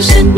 you